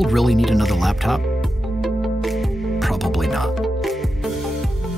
really need another laptop? Probably not.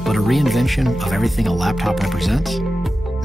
But a reinvention of everything a laptop represents?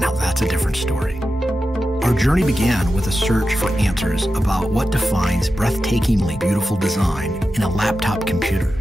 Now that's a different story. Our journey began with a search for answers about what defines breathtakingly beautiful design in a laptop computer.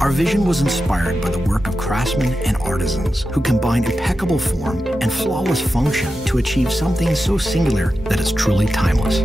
Our vision was inspired by the work of craftsmen and artisans who combine impeccable form and flawless function to achieve something so singular that it's truly timeless.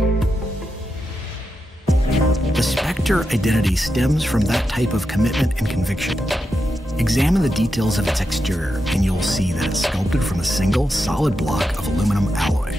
The Spectre identity stems from that type of commitment and conviction. Examine the details of its exterior and you'll see that it's sculpted from a single solid block of aluminum alloy.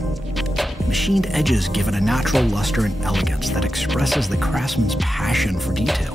Machined edges give it a natural luster and elegance that expresses the craftsman's passion for detail.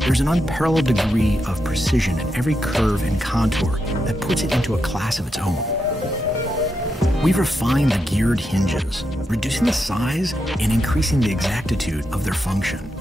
There's an unparalleled degree of precision in every curve and contour that puts it into a class of its own. We've refined the geared hinges, reducing the size and increasing the exactitude of their function.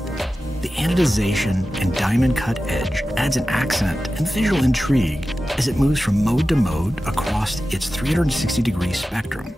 The anodization and diamond cut edge adds an accent and visual intrigue as it moves from mode to mode across its 360 degree spectrum.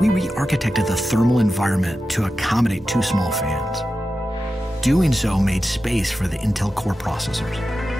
we re-architected the thermal environment to accommodate two small fans. Doing so made space for the Intel Core processors.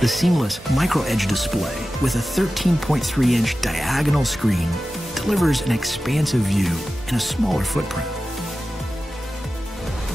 The seamless micro-edge display with a 13.3-inch diagonal screen delivers an expansive view in a smaller footprint.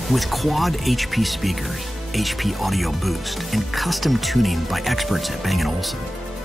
With quad HP speakers, HP Audio Boost, and custom tuning by experts at Bang & Olufsen,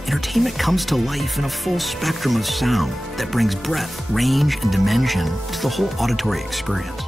entertainment comes to life in a full spectrum of sound that brings breadth, range, and dimension to the whole auditory experience.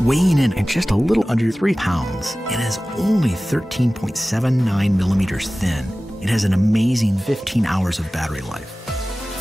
Weighing in at just a little under 3 pounds, it is only 13.79 millimeters thin. It has an amazing 15 hours of battery life.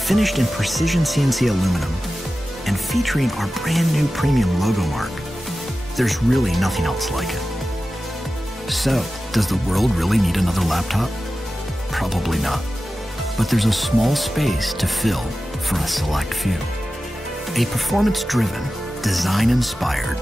Finished in precision CNC aluminum and featuring our brand new premium logo mark, there's really nothing else like it. So, does the world really need another laptop? Probably not but there's a small space to fill for a select few. A performance driven, design inspired,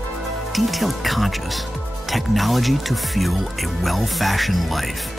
detail conscious technology to fuel a well fashioned life.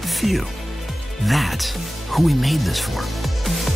Few. That's who we made this for.